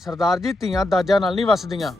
ਸਰਦਾਰ ਜੀ, ਧੀਆਂ ਦਾਜਾਂ ਨਾਲ ਨਹੀਂ ਵਸਦੀਆਂ।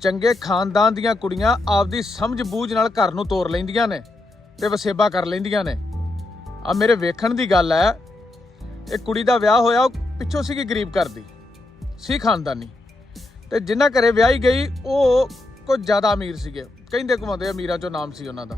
ਚੰਗੇ ਖਾਨਦਾਨ ਦੀਆਂ ਕੁੜੀਆਂ ਆਪਦੀ ਸਮਝ ਬੂਝ ਨਾਲ ਘਰ ਨੂੰ ਤੋਰ ਲੈਂਦੀਆਂ ਨੇ ਤੇ ਵਸੇਬਾ ਕਰ ਲੈਂਦੀਆਂ ਨੇ। ਆ ਮੇਰੇ ਵੇਖਣ ਦੀ ਗੱਲ ਹੈ, ਇਹ ਕੁੜੀ ਦਾ ਵਿਆਹ ਹੋਇਆ, ਉਹ ਪਿੱਛੋਂ ਸੀਗੀ ਗਰੀਬ ਘਰ ਦੀ, ਸੀ ਖਾਨਦਾਨੀ। ਤੇ ਜਿੰਨਾ ਘਰੇ ਵਿਆਹੀ ਗਈ, ਉਹ ਕੁਝ ਜ਼ਿਆਦਾ ਅਮੀਰ ਸੀਗੇ। ਕਹਿੰਦੇ ਘੁਮਾਉਂਦੇ ਅਮੀਰਾਂ ਚੋਂ ਨਾਮ ਸੀ ਉਹਨਾਂ ਦਾ।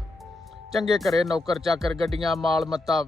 ਚੰਗੇ ਘਰੇ ਨੌਕਰ ਚਾਕਰ ਗੱਡੀਆਂ ਮਾਲ ਮੱਤਾ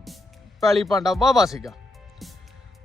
ਪੈਲੀ ਭਾਂਡਾ ਵਾਵਾ ਸੀਗਾ।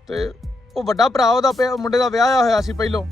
ਤੇ ਉਹ ਵੱਡਾ ਭਰਾ ਉਹਦਾ ਪਿਆ- ਮੁੰਡੇ ਦਾ ਵਿਆਹ ਹੋਇਆ ਸੀ ਪਹਿਲੋਂ।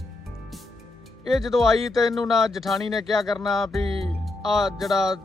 ਇਹ ਜਦੋਂ ਆਈ ਤੇ ਇਹਨੂੰ ਨਾ ਜਠਾਣੀ ਨੇ ਕਿਹਾ ਕਰਨਾ ਵੀ ਆ ਜਿਹੜਾ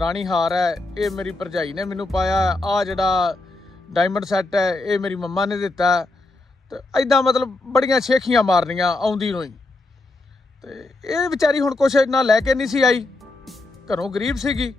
ਰਾਣੀ ਹਾਰ ਹੈ ਇਹ ਮੇਰੀ ਭਰਜਾਈ ਨੇ ਮੈਨੂੰ ਪਾਇਆ ਆ ਜਿਹੜਾ ਡਾਇਮੰਡ ਸੈੱਟ ਹੈ ਇਹ ਮੇਰੀ ਮੰਮਾ ਨੇ ਦਿੱਤਾ। ਹੈ। ਤੇ ਐਦਾਂ ਮਤਲਬ ਬੜੀਆਂ ਛੇਖੀਆਂ ਮਾਰਨੀਆਂ ਆਉਂਦੀ ਨੂੰ ਹੀ। ਤੇ ਇਹ ਵਿਚਾਰੀ ਹੁਣ ਕੁਛ ਇੰਨਾ ਲੈ ਕੇ ਨਹੀਂ ਸੀ ਆਈ। ਘਰੋਂ ਗਰੀਬ ਸੀਗੀ।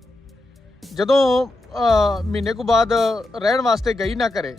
ਜਦੋਂ ਅਹ, ਮਹੀਨੇ ਕੁ ਬਾਅਦ ਰਹਿਣ ਵਾਸਤੇ ਗਈ ਨਾ ਘਰੇ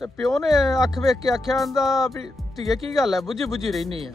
ਤੇ ਪਿਓ ਨੇ ਅੱਖ ਵੇਖ ਕੇ ਆਖਿਆ ਆਂਦਾ ਵੀ ਧੀਏ ਕੀ ਗੱਲ ਹੈ? ਬੁੱਝੀ ਬੁੱਝੀ ਰਹਿਨੀ ਹੈ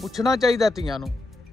ਪੁੱਛਣਾ ਚਾਹੀਦਾ ਧੀਆਂ ਨੂੰ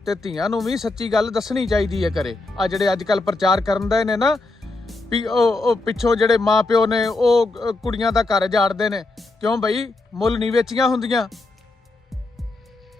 ਤੇ ਧੀਆਂ ਨੂੰ ਵੀ ਸੱਚੀ ਗੱਲ ਦੱਸਣੀ ਚਾਹੀਦੀ ਹੈ ਘਰੇ। ਆ ਜਿਹੜੇ ਅੱਜ ਕੱਲ ਪ੍ਰਚਾਰ ਕਰਨ ਦੇ ਨੇ ਨਾ, ਵੀ ਉਹ ਪਿੱਛੋਂ ਜਿਹੜੇ ਮਾਪਿਓ ਨੇ, ਉਹ ਕੁੜੀਆਂ ਦਾ ਘਰ ਜਾੜਦੇ ਨੇ। ਕਿਉਂ ਬਈ? ਮੁੱਲ ਨਹੀਂ ਵੇਚੀਆਂ ਹੁੰਦੀਆਂ।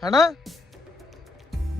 ਹੈਨਾ?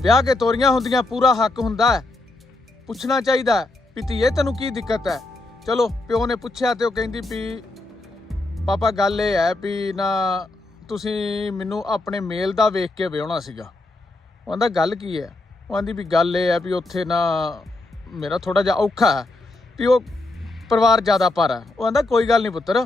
ਵਿਆਹ ਕੇ ਤੋਰੀਆਂ ਹੁੰਦੀਆਂ, ਪੂਰਾ ਹੱਕ ਹੁੰਦਾ। ਪੁੱਛਣਾ ਚਾਹੀਦਾ ਵੀ ਧੀਏ, ਤੈਨੂੰ ਕੀ ਦਿੱਕਤ ਹੈ? ਚਲੋ, ਪਿਓ ਨੇ ਪੁੱਛਿਆ ਤੇ ਉਹ ਕਹਿੰਦੀ ਵੀ, ਪਾਪਾ, ਗੱਲ ਇਹ ਹੈ ਵੀ ਨਾ, ਤੁਸੀਂ ਮੈਨੂੰ ਆਪਣੇ ਮੇਲ ਦਾ ਵੇਖ ਕੇ ਵਿਆਹਣਾ ਸੀਗਾ। ਉਹ ਕਹਿੰਦਾ, ਗੱਲ ਕੀ ਹੈ? ਉਹ ਕਹਿੰਦੀ ਵੀ ਗੱਲ ਇਹ ਹੈ ਵੀ ਉੱਥੇ ਨਾ ਮੇਰਾ ਥੋੜਾ ਜਿਹਾ ਔਖਾ ਹੈ, ਵੀ ਉਹ ਪਰਿਵਾਰ ਜ਼ਿਆਦਾ ਭਾਰਾ ਹੈ। ਉਹ ਕਹਿੰਦਾ, ਕੋਈ ਗੱਲ ਨਹੀਂ ਪੁੱਤਰ,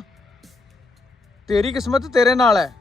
ਤੇਰੀ ਕਿਸਮਤ ਤੇਰੇ ਨਾਲ ਹੈ।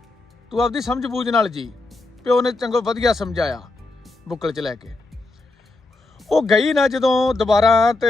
ਤੂੰ ਆਪਦੀ ਸਮਝ ਬੂਝ ਨਾਲ ਜੀ। ਪਿਓ ਨੇ ਚੰਗੋ ਵਧੀਆ ਸਮਝਾਇਆ ਬੁੱਕਲ 'ਚ ਲੈ ਕੇ। ਉਹ ਗਈ ਨਾ ਜਦੋਂ ਦੁਬਾਰਾ ਤੇ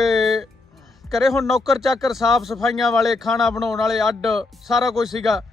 ਘਰੇ ਹੁਣ ਨੌਕਰ ਚਾਕਰ ਸਾਫ਼ ਸਫਾਈਆਂ ਵਾਲੇ, ਖਾਣਾ ਬਣਾਉਣ ਵਾਲੇ, ਅੱਡ ਸਾਰਾ ਕੁਝ ਸੀਗਾ।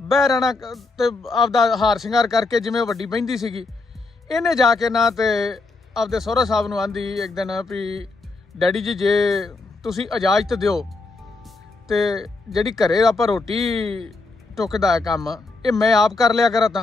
ਬਹਿ ਰਹਿਣਾ ਕ- ਤੇ ਆਪਦਾ ਹਾਰ ਸ਼ਿੰਗਾਰ ਕਰਕੇ ਜਿਵੇਂ ਵੱਡੀ ਬਹਿੰਦੀ ਸੀਗੀ। ਇਹਨੇ ਜਾ ਕੇ ਨਾ ਤੇ ਆਪਦੇ ਸਹੁਰਾ ਸਾਹਿਬ ਨੂੰ ਆਂਦੀ ਇੱਕ ਦਿਨ ਵੀ, ਡੈਡੀ ਜੀ, ਜੇ ਤੁਸੀਂ ਇਜਾਜ਼ਤ ਦਿਓ, ਤੇ ਜਿਹੜੀ ਘਰੇ ਆਪਾਂ ਰੋਟੀ ਟੁੱਕਦਾ ਹੈ ਕੰਮ, ਇਹ ਮੈਂ ਆਪ ਕਰ ਲਿਆ ਕਰਾਂ ਤਾਂ।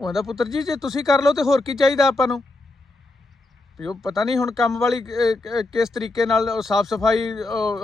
ਉਹ ਕਹਿੰਦਾ ਪੁੱਤਰ ਜੀ, ਜੇ ਤੁਸੀਂ ਕਰ ਲਓ ਤੇ ਹੋਰ ਕੀ ਚਾਹੀਦਾ ਆਪਾਂ ਨੂੰ? ਵੀ ਉਹ ਪਤਾ ਨਹੀਂ ਹੁਣ ਕੰਮ ਵਾਲੀ ਕਿਸ ਤਰੀਕੇ ਨਾਲ ਸਾਫ਼ ਸਫ਼ਾਈ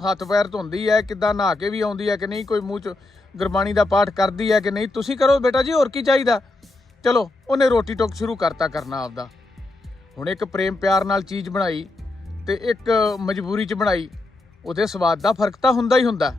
ਹੱਥ ਪੈਰ ਧੋਂਦੀ ਹੈ, ਕਿੱਦਾਂ ਨਹਾ ਕੇ ਵੀ ਆਉਂਦੀ ਹੈ ਕਿ ਨਹੀਂ, ਕੋਈ ਮੂੰਹ ਚ ਗੁਰਬਾਣੀ ਦਾ ਪਾਠ ਕਰਦੀ ਹੈ ਕਿ ਨਹੀਂ, ਤੁਸੀਂ ਕਰੋ ਬੇਟਾ ਜੀ ਹੋਰ ਕੀ ਚਾਹੀਦਾ? ਚਲੋ, ਉਹਨੇ ਰੋਟੀ ਟੋਕ ਸ਼ੁਰੂ ਕਰਤਾ ਕਰਨਾ ਆਪਦਾ। ਹੁਣ ਇੱਕ ਪ੍ਰੇਮ ਪਿਆਰ ਨਾਲ ਚੀਜ਼ ਬਣਾਈ ਤੇ ਇੱਕ ਮਜਬੂਰੀ ਚ ਬਣਾਈ, ਉਹਦੇ ਸਵਾਦ ਦਾ ਫ਼ਰਕ ਤਾਂ ਹੁੰਦਾ ਹੀ ਹੁੰਦਾ।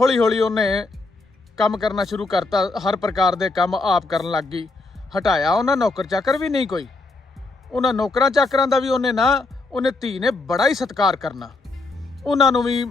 ਹੌਲੀ ਹੌਲੀ ਉਹਨੇ ਕੰਮ ਕਰਨਾ ਸ਼ੁਰੂ ਕਰਤਾ, ਹਰ ਪ੍ਰਕਾਰ ਦੇ ਕੰਮ ਆਪ ਕਰਨ ਲੱਗ ਗਈ। ਹਟਾਇਆ ਉਹਨਾਂ ਨੌਕਰ ਚਾਕਰ ਵੀ ਨਹੀਂ ਕੋਈ। ਉਹਨਾਂ ਨੌਕਰਾਂ ਚਾਕਰਾਂ ਦਾ ਵੀ ਉਹਨੇ ਨਾ ਉਹਨੇ ਧੀ ਨੇ ਬੜਾ ਹੀ ਸਤਿਕਾਰ ਕਰਨਾ। ਉਹਨਾਂ ਨੂੰ ਵੀ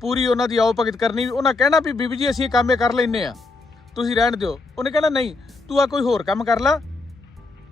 ਪੂਰੀ ਉਹਨਾਂ ਦੀ ਆਓ ਭਗਤ ਕਰਨੀ ਉਹਨਾਂ ਕਹਿਣਾ ਵੀ ਬੀਬੀ ਜੀ ਅਸੀਂ ਇਹ ਕੰਮ ਇਹ ਕਰ ਲੈਨੇ ਆ ਤੁਸੀਂ ਰਹਿਣ ਦਿਓ। ਉਹਨੇ ਕਹਿਣਾ ਨਹੀਂ ਤੂੰ ਆ ਕੋਈ ਹੋਰ ਕੰਮ ਕਰ ਲੈ।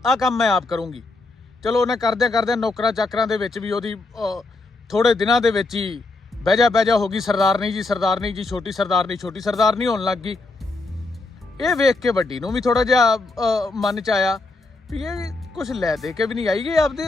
ਆ ਕੰਮ ਮੈਂ ਆਪ ਕਰੂੰਗੀ। ਚਲੋ ਉਹਨੇ ਕਰਦਿਆਂ ਕਰਦਿਆਂ ਨੌਕਰਾਂ ਚਾਕਰਾਂ ਦੇ ਵਿੱਚ ਵੀ ਉਹਦੀ ਅਹ, ਥੋੜੇ ਦਿਨਾਂ ਦੇ ਵਿੱਚ ਹੀ ਬਹਿਜਾ ਬਹਿਜਾ ਹੋ ਗਈ ਸਰਦਾਰਨੀ ਜੀ ਸਰਦਾਰਨੀ ਜੀ ਛੋਟੀ ਸਰਦਾਰਨੀ ਛੋਟੀ ਸਰਦਾਰਨੀ ਹੋਣ ਲੱਗ ਗਈ। ਇਹ ਵੇਖ ਕੇ ਵੱਡੀ ਨੂੰ ਵੀ ਥੋੜਾ ਜਿਹਾ ਮਨ ਚ ਆਇਆ। ਵੀ ਇਹ ਕੁਝ ਲੈ ਦੇ ਕੇ ਵੀ ਨਹੀਂ ਆਈ। ਆਪਦੇ,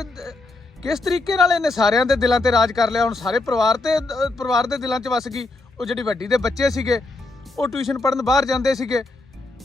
ਕਿਸ ਤਰੀਕੇ ਨਾਲ ਇਹਨੇ ਸਾਰਿਆਂ ਦੇ ਦਿਲਾਂ ਤੇ ਰਾਜ ਕਰ ਲਿਆ? ਹੁਣ ਸਾਰੇ ਪਰਿਵਾਰ ਤੇ, ਪਰਿਵਾਰ ਦੇ ਦਿਲਾਂ 'ਚ ਵਸ ਗਈ। ਉਹ ਜਿਹੜੀ ਵੱਡੀ ਦੇ ਬੱਚੇ ਸੀਗੇ, ਉਹ ਟਿਊਸ਼ਨ ਪੜਨ ਬਾਹਰ ਜਾਂਦੇ ਸੀਗੇ।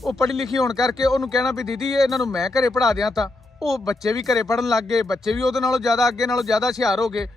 ਉਹ ਪੜ੍ਹੀ ਲਿਖੀ ਹੋਣ ਕਰਕੇ ਉਹਨੂੰ ਕਹਿਣਾ ਵੀ ਦੀਦੀ ਇਹਨਾਂ ਨੂੰ ਮੈਂ ਘਰੇ ਪੜ੍ਹਾ ਦਿਆਂ ਤਾਂ ਉਹ ਬੱਚੇ ਵੀ ਘਰੇ ਪੜਨ ਲੱਗ ਗਏ। ਬੱਚੇ ਵੀ ਉਹਦੇ ਨਾਲੋਂ ਜ਼ਿਆਦਾ ਅੱਗੇ ਨਾਲੋਂ ਜ਼ਿਆਦਾ ਹੁਸ਼ਿਆਰ ਹੋ ਗਏ।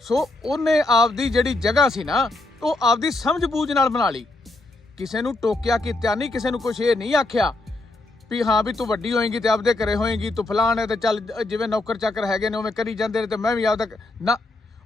ਸੋ ਉਹਨੇ ਆਪਦੀ ਜਿਹੜੀ ਜਗ੍ਹਾ ਸੀ ਨਾ, ਉਹ ਆਪਦੀ ਸਮਝ ਬੂਝ ਨਾਲ ਬਣਾ ਲਈ। ਕਿਸੇ ਨੂੰ ਟੋਕਿਆ ਕੀਤਾ ਨਹੀਂ, ਕਿਸੇ ਨੂੰ ਕੁਝ ਇਹ ਨਹੀਂ ਆਖਿਆ। ਵੀ ਹਾਂ ਵੀ ਤੂੰ ਵੱਡੀ ਹੋਏਗੀ ਤੇ ਆਪਦੇ ਘਰੇ ਹੋਏਗੀ, ਤੂੰ ਫਲਾਣ ਹੈ ਤੇ ਚੱਲ ਜਿਵੇਂ ਨੌਕਰ ਚਾਕਰ ਹੈਗੇ ਨੇ, ਉਵੇਂ ਕਰੀ ਜਾਂਦੇ ਨੇ ਤੇ ਮੈਂ ਵੀ ਆਪਦਾ ਨਾ,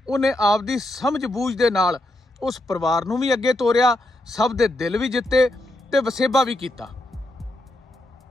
ਉਹਨੇ ਆਪਦੀ ਸਮਝ ਬੂਝ ਦੇ ਨਾਲ ਉਸ ਪਰਿਵਾਰ ਨੂੰ ਵੀ ਅੱਗੇ ਤੋਰਿਆ, ਸਭ ਦੇ ਦਿਲ ਵੀ ਜਿੱਤੇ ਤੇ ਵਸੇਬਾ ਵੀ ਕੀਤਾ।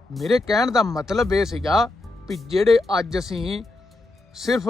ਮੇਰੇ ਕਹਿਣ ਦਾ ਮਤਲਬ ਇਹ ਸੀਗਾ ਵੀ ਜਿਹੜੇ ਅੱਜ ਅਸੀਂ ਸਿਰਫ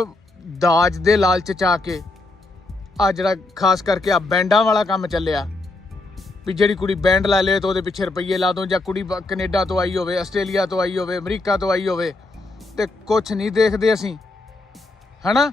ਦਾਜ ਦੇ ਲਾਲਚ ਚ ਆ ਕੇ, ਆ ਜਿਹੜਾ ਖਾਸ ਕਰਕੇ ਆ ਬੈਂਡਾਂ ਵਾਲਾ ਕੰਮ ਚੱਲਿਆ ਵੀ ਜਿਹੜੀ ਕੁੜੀ ਬੈਂਡ ਲਾ ਲੇ ਤਾਂ ਉਹਦੇ ਪਿੱਛੇ ਰੁਪਈਏ ਲਾ ਦੋ ਜਾਂ ਕੁੜੀ ਬ- ਕੈਨੇਡਾ ਤੋਂ ਆਈ ਹੋਵੇ ਆਸਟ੍ਰੇਲੀਆ ਤੋਂ ਆਈ ਹੋਵੇ ਅਮਰੀਕਾ ਤੋਂ ਆਈ ਹੋਵੇ ਤੇ ਕੁਝ ਨਹੀਂ ਦੇਖਦੇ ਅਸੀਂ ਹਨਾ?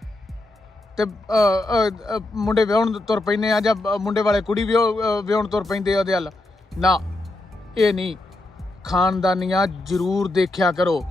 ਤੇ ਅ, ਮੁੰਡੇ ਵਿਆਹਣ ਤੁਰ ਪੈਂਦੇ ਆ ਜਾਂ ਮੁੰਡੇ ਵਾਲੇ ਕੁੜੀ ਵਿਆਹ- ਵਿਆਹੁਣ ਤੁਰ ਪੈਂਦੇ ਆ ਉਹਦੇ ਹੱਲ। ਨਾ ਇਹ ਨਹੀਂ। ਖਾਨਦਾਨੀਆਂ ਜ਼ਰੂਰ ਦੇਖਿਆ ਕਰੋ।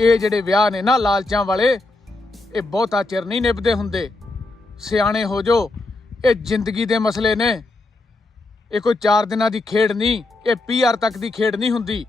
ਇਹ ਜਿਹੜੇ ਵਿਆਹ ਨੇ ਨਾ ਲਾਲਚਾਂ ਵਾਲੇ ਇਹ ਬਹੁਤਾ ਚਿਰ ਨਹੀਂ ਨਿਭਦੇ ਹੁੰਦੇ। ਸਿਆਣੇ ਹੋ ਜੋ ਇਹ ਜ਼ਿੰਦਗੀ ਦੇ ਮਸਲੇ ਨੇ। ਇਹ ਕੋਈ 4 ਦਿਨਾਂ ਦੀ ਖੇਡ ਨਹੀਂ, ਇਹ ਪੀਆਰ ਤੱਕ ਦੀ ਖੇਡ ਨਹੀਂ ਹੁੰਦੀ।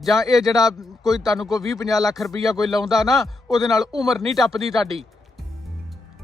ਜਾਂ ਇਹ ਜਿਹੜਾ ਕੋਈ ਤੁਹਾਨੂੰ ਕੋਈ 20 50 ਲੱਖ ਰੁਪਈਆ ਕੋਈ ਲਾਉਂਦਾ ਨਾ, ਉਹਦੇ ਨਾਲ ਉਮਰ ਨਹੀਂ ਟੱਪਦੀ ਤੁਹਾਡੀ।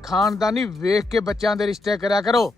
ਖਾਨਦਾਨੀ ਵੇਖ ਕੇ ਬੱਚਿਆਂ ਦੇ ਰਿਸ਼ਤੇ ਕਰਿਆ ਕਰੋ।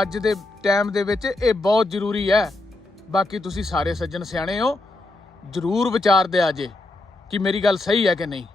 ਅੱਜ ਦੇ ਟਾਈਮ ਦੇ ਵਿੱਚ ਇਹ ਬਹੁਤ ਜ਼ਰੂਰੀ ਹੈ। ਬਾਕੀ ਤੁਸੀਂ ਸਾਰੇ ਸੱਜਣ ਸਿਆਣੇ ਹੋ, ਜ਼ਰੂਰ ਵਿਚਾਰਦੇ ਆ ਜੇ ਕਿ ਮੇਰੀ ਗੱਲ ਸਹੀ ਹੈ ਕਿ ਨਹੀਂ।